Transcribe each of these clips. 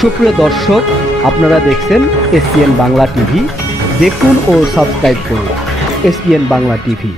সুপ্রিয় দর্শক, আপনারা দেখছেন এসপিএন বাংলা টিভি। দেখুন ও সাবস্ক্রাইব করুন এসপিএন বাংলা টিভি।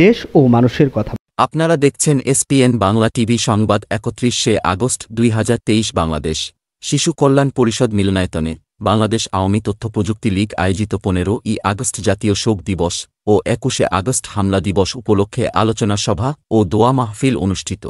দেশ ও মানুষের কথা। আপনারা দেখছেন এসপিএন বাংলা টিভি সংবাদ একত্রিশে আগস্ট দুই হাজার তেইশ বাংলাদেশ। শিশু কল্যাণ পরিষদ মিলনায়তনে বাংলাদেশ আওয়ামী তথ্য প্রযুক্তি লীগ আয়োজিত পনেরো ই আগস্ট জাতীয় শোক দিবস ও একুশে আগস্ট হামলা দিবস উপলক্ষে আলোচনা সভা ও দোয়া মাহফিল অনুষ্ঠিত।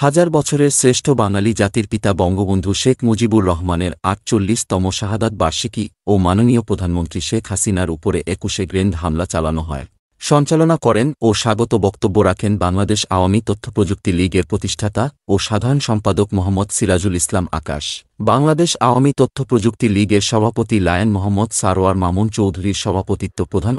হাজার বছরের শ্রেষ্ঠ বাঙালি জাতির পিতা বঙ্গবন্ধু শেখ মুজিবুর রহমানের আটচল্লিশতম শাহাদাত বার্ষিকী ও মাননীয় প্রধানমন্ত্রী শেখ হাসিনার উপরে একুশে গ্রেন্ড হামলা চালানো হয়। সঞ্চালনা করেন ও স্বাগত বক্তব্য রাখেন বাংলাদেশ আওয়ামী তথ্য প্রযুক্তি লীগের প্রতিষ্ঠাতা ও সাধারণ সম্পাদক মোহাম্মদ সিরাজুল ইসলাম আকাশ। বাংলাদেশ আওয়ামী তথ্য প্রযুক্তি লীগের সভাপতি লায়ন মোহাম্মদ সারোয়ার মামুন চৌধুরীর সভাপতিত্ব প্রধান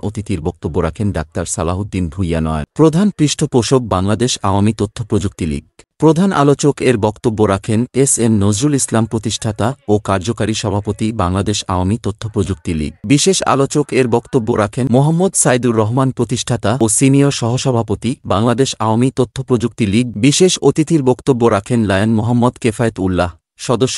অতিথির বক্তব্য রাখেন ডাক্তার সালাহুদ্দিন ভুইয়া নয়। প্রধান পৃষ্ঠপোষক বাংলাদেশ আওয়ামী তথ্য প্রযুক্তি লীগ। প্রধান আলোচক এর বক্তব্য রাখেন এস এম নজরুল ইসলাম প্রতিষ্ঠাতা ও কার্যকারী সভাপতি বাংলাদেশ আওয়ামী তথ্য প্রযুক্তি লীগ। বিশেষ আলোচক এর বক্তব্য রাখেন মোহাম্মদ সাইদুর রহমান প্রতিষ্ঠাতা ও সিনিয়র সহসভাপতি বাংলাদেশ আওয়ামী তথ্য প্রযুক্তি লীগ। বিশেষ অতিথির বক্তব্য রাখেন লায়ন মোহাম্মদ কেফায়েত উল্লাহ সদস্য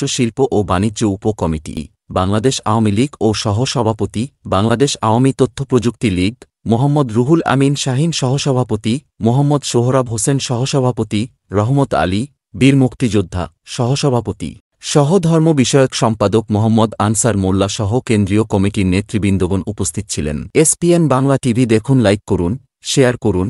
শিল্প ও বাণিজ্য উপকমিটি, বাংলাদেশ আওয়ামী লীগ ও সহসভাপতি বাংলাদেশ আওয়ামী তথ্য প্রযুক্তি লীগ, মোহাম্মদ রুহুল আমিন শাহিন সহসভাপতি, মোহাম্মদ সোহরাব হোসেন সহসভাপতি রহমত আলী, বীর মুক্তিযোদ্ধা, সহসভাপতি, সহধর্ম বিষয়ক সম্পাদক মোহাম্মদ আনসার মোল্লা সহ কেন্দ্রীয় কমিটির নেতৃবৃন্দবন উপস্থিত ছিলেন। এসপিএন বাংলা টিভি দেখুন, লাইক করুন, শেয়ার করুন,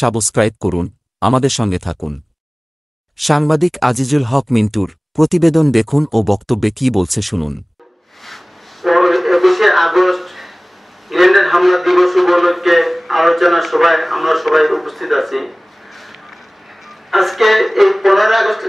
সাবস্ক্রাইব করুন, আমাদের সঙ্গে থাকুন। সাংবাদিক আজিজুল হক মিন্টুর প্রতিবেদন দেখুন ও বক্তব্যে কি বলছে শুনুন। একুশে আগস্ট গ্রেনেড হামলা দিবস উপলক্ষে আলোচনা সভায় আমরা সবাই উপস্থিত আছি। আজকে এই পনেরো আগস্ট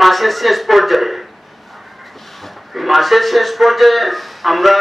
মাসের শেষ পর্যায়ে, মাসের শেষ পর্যায়ে আমরা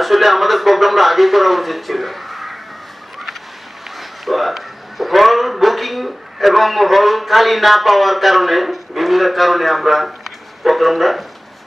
আসলে আমাদের প্রোগ্রামটা আগে করা উচিত ছিল। হল বুকিং এবং হল খালি না পাওয়ার কারণে, বিভিন্ন কারণে আমরা প্রোগ্রামটা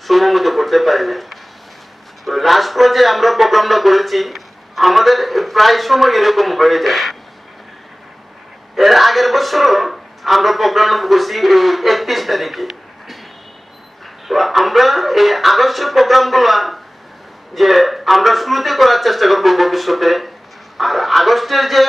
সমমত করতে পারি না লাস্ট পর্যায়ে আমরা প্রোগ্রামটা করেছি, আমাদের প্রায় সময় এরকম হয়ে যায়। এর আগের বছরও আমরা প্রোগ্রাম করছি এই একত্রিশ তারিখে। তো আমরা এই আগস্টের প্রোগ্রাম যে আমরা শুরুতে করার চেষ্টা করব ভবিষ্যতে আর আগস্টের যে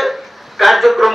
কার্যক্রম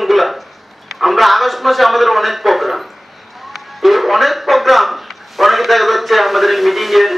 আমরা আগস্ট মাসে আমাদের অনেক প্রোগ্রাম এই অনেক প্রোগ্রাম অনেকে দেখা যাচ্ছে আমাদের মিটিং এর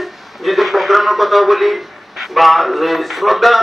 যদি প্রোগ্রামের কথা বলি বা শ্রদ্ধা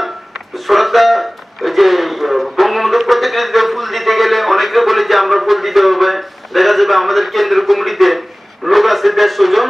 শ্রদ্ধা যে বঙ্গবন্ধু প্রতিকৃতিতে ফুল দিতে গেলে অনেকে বলে যে আমরা ফুল দিতে হবে দেখা যাবে আমাদের কেন্দ্রীয় কমিটিতে লোক আছে দেড়শো জন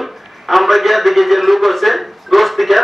আমরা গিয়া দেখি যে লোক আছে দশ থেকে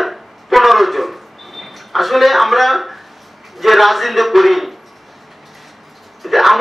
পনেরো জন আসলে আমরা যে রাজনীতি করি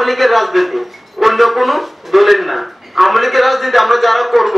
আমলিকের রাজনীতি। অন্য কোন দলের না। আমলিকের রাজনীতি আমরা যারা করব,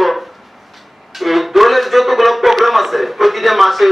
এই দলের যতগুলো প্রোগ্রাম আছে, প্রতিটা মাসে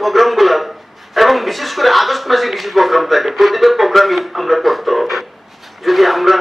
প্রোগ্রামগুলা এবং বিশেষ করে আগস্ট মাসে বেশি প্রোগ্রাম থাকে, প্রতিটা প্রোগ্রামই আমরা করতে হবে। যদি আমরা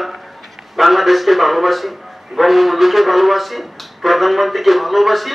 বাংলাদেশকে ভালোবাসি, বঙ্গবন্ধুকে ভালোবাসি, প্রধানমন্ত্রীকে ভালোবাসি,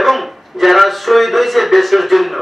এবং যারা শহীদ হয়েছে দেশের জন্য,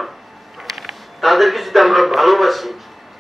তাদেরকে যদি আমরা ভালোবাসি,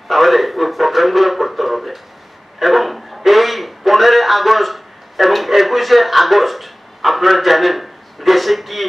তাহলে ওই প্রোগ্রাম করতে হবে। এবং এই পনেরোই আগস্ট এবং একুশে আগস্ট, আপনারা জানেন দেশে কি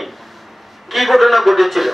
কি ঘটনা ঘটেছিল।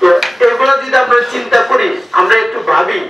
তো এগুলো যদি আমরা চিন্তা করি, আমরা একটু ভাবি।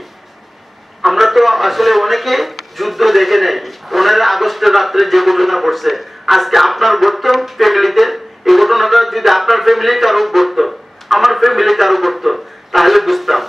আমরা তো আসলে অনেকে যুদ্ধ দেখে নেই। পনেরো আগস্টের রাত্রে যে ঘটনা ঘটছে, আজকে আপনার ঘটতো ফ্যামিলিতে? এই ঘটনাটা যদি আপনার ফ্যামিলি কারও ঘটতো, আমার ফ্যামিলি কারও ঘটতো, তাহলে বুঝতাম।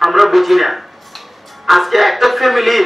আমরা বুঝি না। আজকে একটা ফ্যামিলি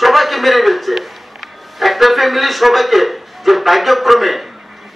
সবাইকে মেরে ফেলছে। একটা ফ্যামিলি সবাইকে যে ভাগ্যক্রমে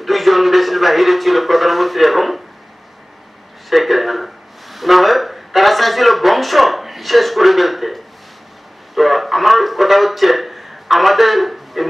দুইজন দেশের বাহিরে ছিল প্রধানমন্ত্রী এবং শেখ রেহানা না? হয় তারা চাইছিল বংশ শেষ করে ফেলতে। তো আমার কথা হচ্ছে, আমাদের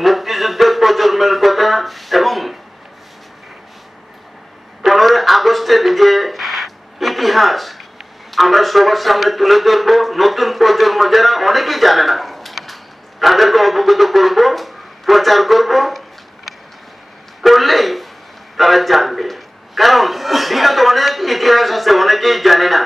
মুক্তিযুদ্ধের প্রজন্মের কথা এবং পনেরো আগস্টের যে ইতিহাস, আমরা সবার সামনে তুলে ধরবো। নতুন প্রজন্ম যারা অনেকেই জানে না। তাদেরকে অবগত করব, প্রচার করব, করলেই তারা জানবে। কারণ বিগত অনেক ইতিহাস আছে, অনেকেই জানে না।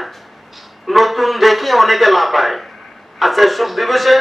নতুন দেখে অনেকে লাপায় আচ্ছা সুখ দিবসে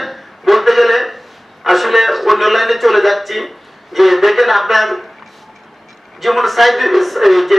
বলতে গেলে আসলে অন্য লাইনে চলে যাচ্ছি, যে দেখেন আপনার যেমন সাইদি যে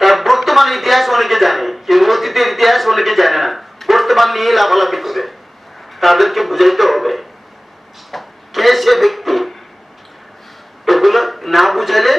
তার বর্তমান ইতিহাস অনেকে জানে, কিন্তু অতীতের ইতিহাস অনেকে জানে না। বর্তমান নিয়ে লাভালাভি করে তাদেরকে বুঝাইতে হবে। কে সে ব্যক্তি? এগুলো না বুঝাইলে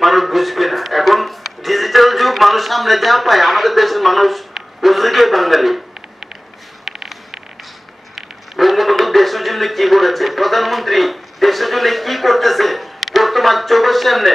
মানুষ বুঝবে না। এখন ডিজিটাল যুগ, মানুষ সামনে যা পায়, আমাদের দেশের মানুষ গিয়ে বাঙালি? বঙ্গবন্ধু দেশের জন্য কি করেছে? প্রধানমন্ত্রী দেশের জন্য কি করতেছে? বর্তমান চোখের সামনে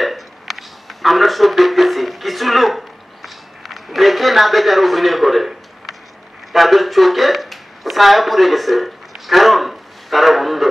আমরা সব দেখতেছি। কিছু লোক দেখে না দেখার অভিনয় করে। তাদের চোখে ছায়া পড়ে গেছে। কারণ তারা অন্ধ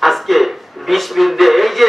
আজকে বিশ মিনিটে, এই যে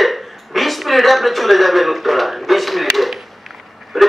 বিশ মিনিটে আপনি চলে যাবেন উত্তরা, বিশ মিনিটে।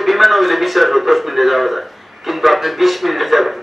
বিমান হইলে বিশ্বাস হয় দশ মিনিটে যাওয়া যায়। কিন্তু আপনি বিশ মিনিটে যাবেন।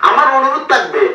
আমার অনুরোধ থাকবে,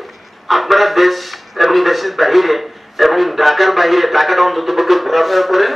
আপনারা দেশ এবং দেশের বাহিরে এবং ঢাকার বাহিরে, ঢাকাটা অন্তত পক্ষে ঘোরাফেরা করেন।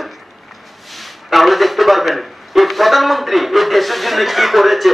তাহলে দেখতে পারবেন, এই প্রধানমন্ত্রী এই দেশের জন্য কি করেছে।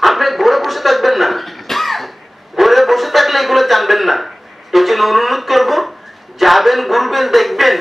আপনি ঘরে বসে থাকবেন না। ঘরে বসে থাকলে এগুলো জানবেন না। এই জন্য অনুরোধ করব, যাবেন, ঘুরবেন, দেখবেন,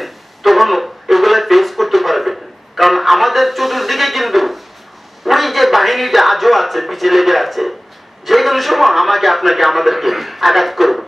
তখন এগুলো ফেস করতে পারবেন। কারণ আমাদের চতুর্দিকে কিন্তু ওই যে বাহিনীটা আজও আছে পিছিয়ে লেগে আছে, যে কোনো সময় আমাকে, আপনাকে, আমাদেরকে আঘাত করবে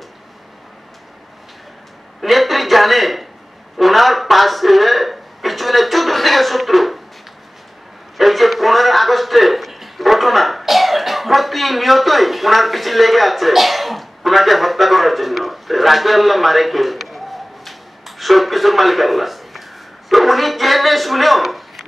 নেত্রী জানে ওনার পাশে পিছনে চতুর্দিকে শত্রু এই যে পনেরো আগস্টে ঘটনা প্রতিনিয়তই ওনার পিছিয়ে লেগে আছে ওনাকে হত্যা করার জন্য রাখি আল্লাহ মারে কে সবকিছুর মালিক আল্লাহ তো উনি জেনে শুনেও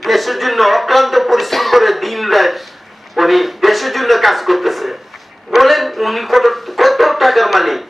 দেশের জন্য অক্লান্ত পরিশ্রম করে দিন রাত উনি দেশের জন্য কাজ করতেছে বলেন উনি কত কত টাকার মালিক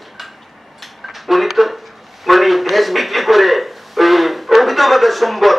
উনি তো মানে দেশ বিক্রি করে ওই অবৈধভাবে সম্পদ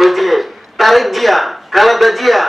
ওই যে তারেক জিয়া কালাদা জিয়া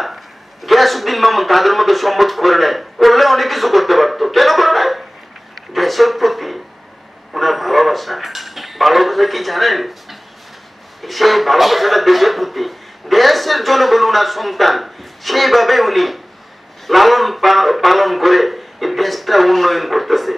গিয়াসুদ্দিন মামুন তাদের মধ্যে সম্পদ করে নেয়। করলে অনেক কিছু করতে পারতো। কেন করে নেয়? দেশের প্রতি ওনার ভালোবাসা। ভালোবাসা কি জানেন? সেই ভালোবাসাটা দেশের প্রতি। দেশের জনগণ ওনার সন্তান, সেইভাবে উনি লালন পালন করে দেশটা উন্নয়ন করতেছে।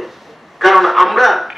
কারণ আমরা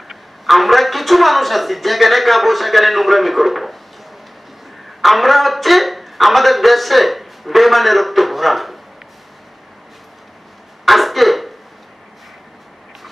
আমরা কিছু মানুষ আছি, যেখানে খাব সেখানে নোংরামি করব। আমরা হচ্ছে আমাদের দেশে বেমানের রক্ত ভরা। আজকে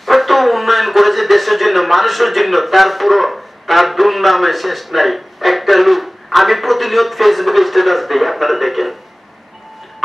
কত উন্নয়ন করেছে দেশের জন্য, মানুষের জন্য তারপরও তার দুর্নামে শেষ নাই। একটা লোক, আমি প্রতিনিয়ত ফেসবুকে স্ট্যাটাস দিই, আপনারা দেখেন।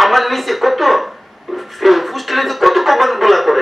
আমার নিচে কত কত কমেন্টগুলা করে।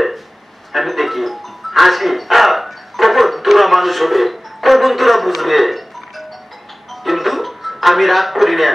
রাগ করি না।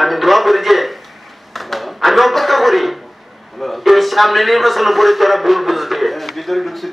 আমি দোয়া করি যে আমি অপেক্ষা করি। এই সামনে নির্বাচনের পরে তোরা ভুল বুঝবে।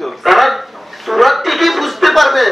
তো। তারা তোরা ঠিকই বুঝতে পারবে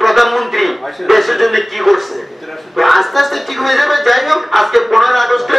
প্রধানমন্ত্রী দেশের জন্য কি করছে। আস্তে আস্তে ঠিক হয়ে যাবে যাই হোক আজকে পনেরো আগস্টে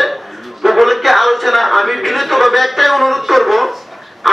উপলক্ষে আলোচনা। আমি বিনীত ভাবে একটাই অনুরোধ করব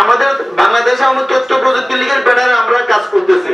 আমাদের বাংলাদেশ আওয়ামী তথ্য প্রযুক্তি লীগের ব্যানারে আমরা কাজ করতেছি।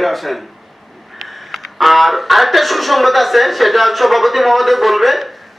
আর আরেকটা সুসংবাদ আছে, সেটা সভাপতি মহোদয় বলবে।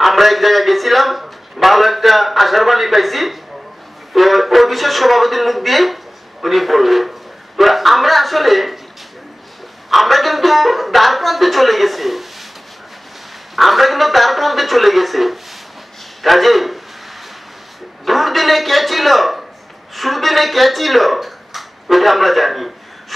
আমরা এক জায়গায় গেছিলাম, ভালো একটা আশার বাণী পাইছি। তো ওই বিশেষ সভাপতির মুখ দিয়ে উনি বলবে। তো আমরা আসলে, আমরা কিন্তু দ্বার প্রান্তে চলে গেছি। আমরা কিন্তু দ্বার প্রান্তে চলে গেছি। কাজেই দুর্দিনে কে ছিল? সুদিনে কে ছিল? ওটা আমরা জানি।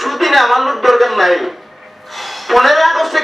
সুদিনে আমার লোক দরকার নাই। পনেরো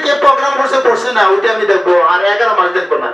কে প্রোগ্রাম করছে করছে না, ওইটা আমি দেখব, আর এগারো মাস দেখব না।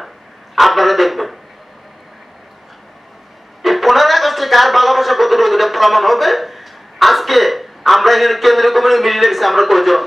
আপনারা দেখবেন। পনেরো আগস্টে কার ভালোবাসা কতটুকু এটা প্রমাণ হবে? আজকে আমরা এখানে কেন্দ্রীয় কমিটি মিলিয়ে রেখেছি, আমরা কয়জন?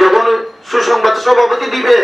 যখন সুসংবাদ সভাপতি দিবে,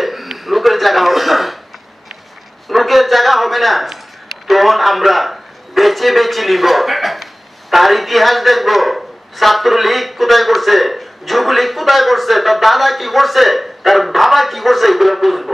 লোকের জায়গা হবে না। লোকের জায়গা হবে না। তখন আমরা বেছে বেছে নিব। তার ইতিহাস দেখব। ছাত্রলীগ কোথায় করছে? যুবলীগ কোথায় করছে তার দাদা কি করছে তার বাবা কি করছে এগুলো বুঝব।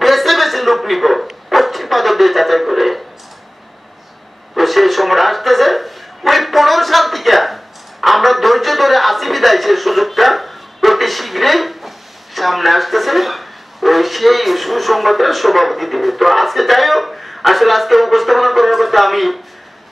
বেছে বেছে লোক নিব। পশ্চিম পাদক দিয়ে যাচাই করে। তো সেই সময় আসতেছে, ওই পনেরো সাল থেকে আমরা ধৈর্য ধরে আসি বিদায় সেই সুযোগটা। অতি শীঘ্রই সামনে আসতেছে। ওই সেই সুসংবাদের সভাপতি দিবে তো আজকে যাই হোক, আসলে আজকে উপস্থাপনা করার কথা আমি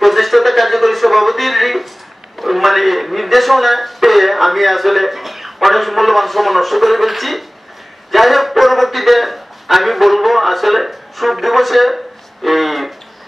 প্রতিষ্ঠাতা কার্যকরী সভাপতির মানে নির্দেশনা পেয়ে আমি আসলে অনেক মূল্যবান সময় নষ্ট করে ফেলছি। যাই হোক, পরবর্তীতে আমি বলব আসলে শোক দিবসে এই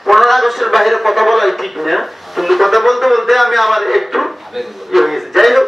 পনেরো আগস্টের বাইরে কথা বলাই ঠিক না। কিন্তু কথা বলতে বলতে আমি আমার একটু ইয়ে। যাই হোক,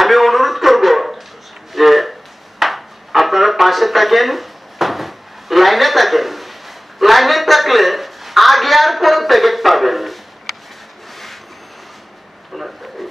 আমি অনুরোধ করব যে আপনারা পাশে থাকেন, লাইনে থাকেন। লাইনে থাকলে আগে আর পরে প্যাকেট পাবেন ঘুমাচ্ছে, বুঝতে পারবেন না। কি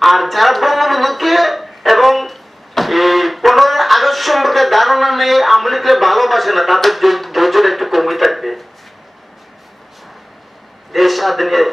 আর যারা বঙ্গবন্ধুকে এবং এই পনেরো আগস্ট সম্পর্কে ধারণা নেই আমলিকে ভালোবাসে না, তাদের ধৈর্যটা একটু কমই থাকবে। দেশ স্বাধীনের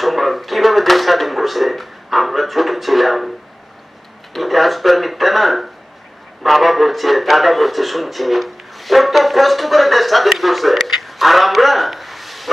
সময় কীভাবে দেশ স্বাধীন করছে? আমরা ছোট ছিলাম। ইতিহাস তো মিথ্যা না। বাবা বলছে, দাদা বলছে, শুনছি। কত কষ্ট করে দেশ স্বাধীন করছে। আর আমরা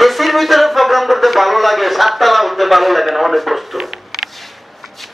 এসির ভিতরে প্রোগ্রাম করতে ভালো লাগে সাততলা উঠতে ভালো লাগে না অনেক কষ্ট।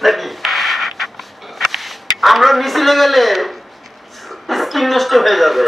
নাকি? আমরা মিছিলে গেলে স্কিন নষ্ট হয়ে যাবে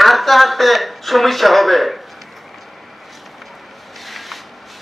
হাঁটতে হাঁটতে সমস্যা হবে।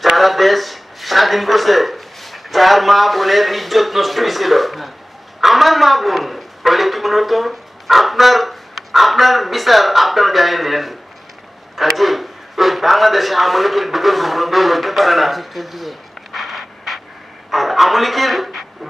যারা দেশ স্বাধীন করছে যার মা বোনের ইজ্জত নষ্ট হয়েছিল আমার মা বোন বলে কি মনে হতো? আপনার আপনার বিচার আপনার গায়ে নেন। কাজেই বাংলাদেশে আমলিকের বিকল্প বন্ধ হতে পারে না। আর আমলিকের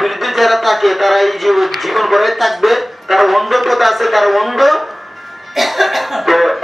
বিরুদ্ধে যারা থাকে, তারা এই যে জীবন ভরে থাকবে, তারা অন্ধ কথা আছে, তারা অন্ধ।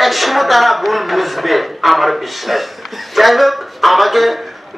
একসময় তারা ভুল বুঝবে, আমার বিশ্বাস। যাই হোক, আমাকে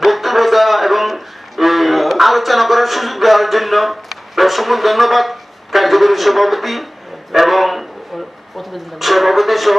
বক্তব্য দেওয়া এবং আলোচনা করার সুযোগ দেওয়ার জন্য অসংখ্য ধন্যবাদ। কার্যকরী সভাপতি এবং সভাপতি সহ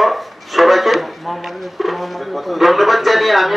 সবাইকে ধন্যবাদ জানিয়ে আমি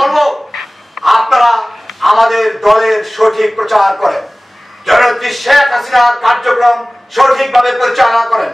বলব, আপনারা আমাদের দলের সঠিক প্রচার করেন। শেখ কার্যক্রম পরিচালনা করেন।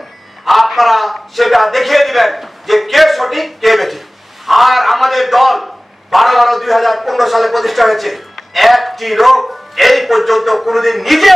আপনারা সেটা দেখিয়ে দিবেন যে কে সঠিক, কে বেঠিক। আর আমাদের দল বারো বারো দুই সালে প্রতিষ্ঠা হয়েছে। একটি লোক এই পর্যন্ত কোনোদিন নিজে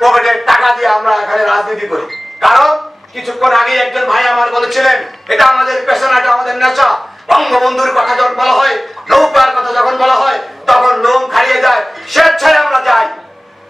পকেটের টাকা দিয়ে আমরা এখানে রাজনীতি করি। কারণ কিছুক্ষণ আগে একজন ভাই আমার বলেছিলেন, এটা আমাদের পেশনা এটা আমাদের নেশা। বঙ্গবন্ধুর কথা যখন বলা হয়, নৌকার কথা যখন বলা হয়, তখন লোম খাইয়ে যায়, স্বেচ্ছায় আমরা যাই।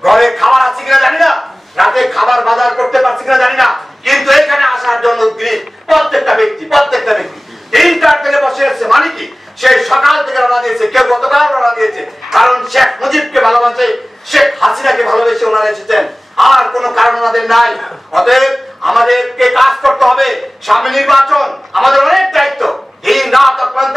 ঘরে খাবার আছে কিনা জানি না, রাতে খাবার বাজার করতে পারছি কিনা জানি না, কিন্তু এখানে আসার জন্য উদ্গ্রীব, প্রত্যেকটা ব্যক্তি প্রত্যেকটা ব্যক্তি। তিনটার থেকে বসে এসছে মানে কি? সেই সকাল থেকে রওনা দিয়েছে, কেউ গতকাল রওনা দিয়েছে, কারণ শেখ মুজিবকে ভালোবাসে, শেখ হাসিনাকে ভালোবেসে ওনারা এসেছেন। আর কোনো কারণ ওনাদের নাই অতএব আমাদেরকে কাজ করতে হবে সামনে নির্বাচন আমাদের অনেক দায়িত্ব দিন রাত অক্লান্ত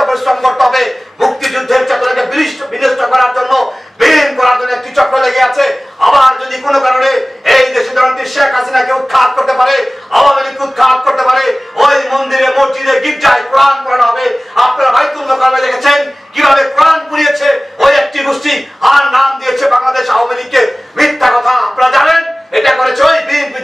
পরিশ্রম করতে হবে মুক্তিযুদ্ধের চেতনাকে বিনিষ্ট বিনষ্ট করার জন্য বিলীন করার জন্য একটি চক্র লেগে আছে আবার যদি কোনো কারণে এই দেশে জননেত্রী শেখ হাসিনাকে উৎখাত করতে পারে আওয়ামী লীগ উৎখাত করতে পারে ওই মন্দিরে মসজিদে গির্জায় কোরআন পড়ানো হবে আপনারা বাইতুল মোকামে দেখেছেন কীভাবে কোরআন পুড়িয়েছে ওই একটি গোষ্ঠী আর নাম দিয়েছে বাংলাদেশ আওয়ামী লীগকে মিথ্যা কথা আপনারা জানেন এটা করেছে ওই বিএনপি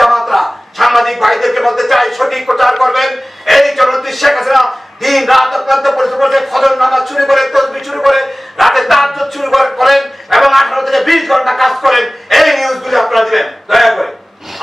জামাতরা সাংবাদিক ভাইদেরকে বলতে চাই সঠিক প্রচার করবেন এই জননেত্রী শেখ হাসিনা দিন রাত অক্লান্ত পরিশ্রম করে ফজর নামাজ শুরু করে তসবি শুরু করে রাতে তাহাজ্জুদ শুরু করে করেন এবং আঠারো থেকে বিশ ঘণ্টা কাজ করেন এই নিউজগুলি আপনারা দিবেন দয়া করে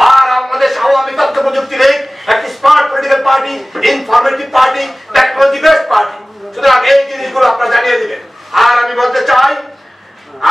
আর আমাদের আওয়ামী তথ্য প্রযুক্তি লীগ একটি smart political party informative party technology based party সুতরাং এই জিনিসগুলো আপনারা জানিয়ে দিবেন আর আমি বলতে চাই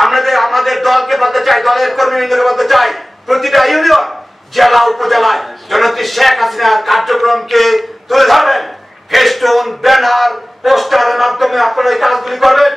আমাদের আমাদের দলকে বলতে চাই, দলের কর্মীবৃন্দকে বলতে চাই, প্রতিটা ইউনিয়ন জেলা, উপজেলায় জনতি শেখ হাসিনার কার্যক্রমকে তুলে ধরবেন। ফেস্টুন ব্যানার পোস্টারের মাধ্যমে আপনারা এই কাজগুলি করবেন।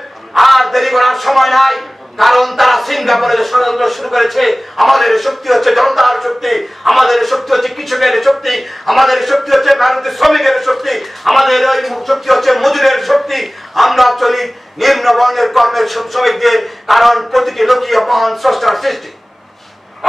আর দেরি করার সময় নাই। কারণ তারা সিঙ্গাপুরে ষড়যন্ত্র শুরু করেছে। আমাদের শক্তি হচ্ছে জনতার শক্তি, আমাদের শক্তি হচ্ছে কৃষকের শক্তি, আমাদের শক্তি হচ্ছে ভারতের শ্রমিকের শক্তি, আমাদের ওই শক্তি হচ্ছে মজুরের শক্তি। আমরা চলি নিম্ন বর্ণের কর্মের শ্রমিকদের কারণ প্রতিটি লোকই মহান স্রষ্টার সৃষ্টি।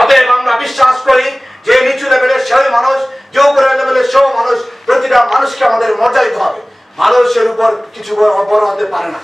অতএব আমরা বিশ্বাস করি যে নিচু লেভেলের সেই মানুষ যে উপরে লেভেলের সেও মানুষ, প্রতিটা মানুষকে আমাদের মর্যাদা দিতে হবে। মানুষের উপর কিছু বড় হতে পারে না।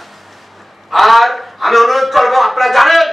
আর আমি অনুরোধ করব আপনারা জানেন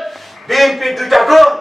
বিএনপির দুইটা গুণ।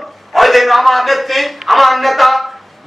ওই দিন আমার নেত্রী আমার নেতা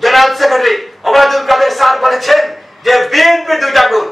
general secretary Obaidul Quader sir বলেছেন যে বিএনপির দুইটা গুণ।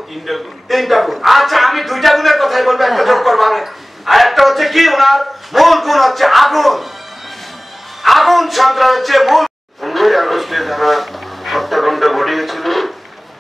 তিনটা গুণ। আচ্ছা আমি দুইটা গুণের কথাই বলব একটা যোগ করব আমি। আর একটা হচ্ছে কি ওনার মূল গুণ হচ্ছে আগুন। আগুন সন্ত্রাস হচ্ছে মূল পনেরোই আগস্টে যারা হত্যাকাণ্ড ঘটিয়েছিল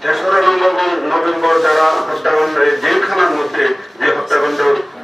তেসরা নভেম্বর নভেম্বর যারা হত্যাকাণ্ড এই জেলখানার মধ্যে যে হত্যাকাণ্ড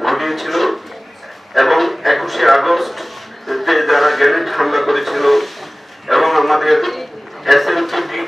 ঘটিয়েছিল এবং একুশে আগস্ট তে যারা গ্রেনেড হামলা করেছিল এবং আমাদের এস এম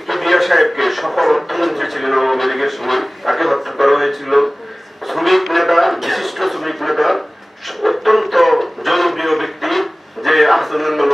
টিডিয়া সাহেবকে সফল অর্থমন্ত্রী ছিলেন আওয়ামী লীগের সময়। তাকে হত্যা করা হয়েছিল। শ্রমিক নেতা, বিশিষ্ট শ্রমিক নেতা, অত্যন্ত জনপ্রিয় ব্যক্তি, যে আহসানুল্লাহ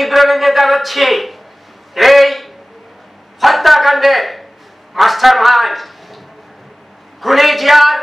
তীব্র নিন্দা এই হত্যাকাণ্ডের মাস্টার মাইন্ড, খুনি জিয়ার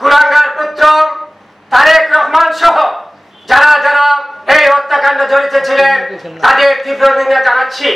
কুরাঙ্গার পুত্র তারেক রহমান সহ যারা যারা এই হত্যাকাণ্ডে জড়িত ছিলেন, তাদের তীব্র নিন্দা জানাচ্ছি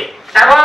এবং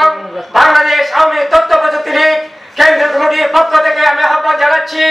বাংলাদেশ আওয়ামী তথ্য প্রযুক্তি লীগ, কেন্দ্রীয় কমিটির পক্ষ থেকে আমি আহ্বান জানাচ্ছি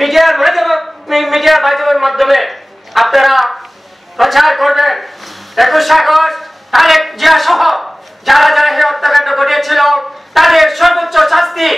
মিডিয়ার মিডিয়ার মাধ্যমে। আপনারা প্রচার করবেন। একুশে আগস্ট তারেক জিয়া সহ যারা যারা এই হত্যাকাণ্ড ঘটিয়েছিল, তাদের সর্বোচ্চ শাস্তি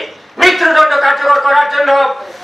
মৃত্যুদণ্ড কার্যকর করার জন্য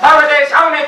বাংলাদেশ আওয়ামী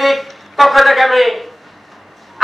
লীগ পক্ষ থেকে আমি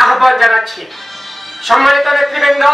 আহ্বান জানাচ্ছি। সম্মানিত নেতৃবৃন্দ,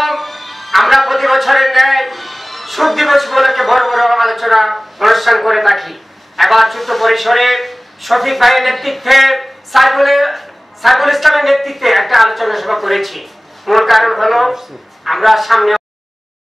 আমরা প্রতি বছরের ন্যায় সুখ দিবস উপলক্ষে বড় বড় আলোচনা অনুষ্ঠান করে থাকি। এবার ছোট্ট পরিসরে শফিক ভাইয়ের নেতৃত্বে সাইফুলের সাইফুল ইসলামের নেতৃত্বে একটা আলোচনা সভা করেছি। মূল কারণ হলো আমরা সামনে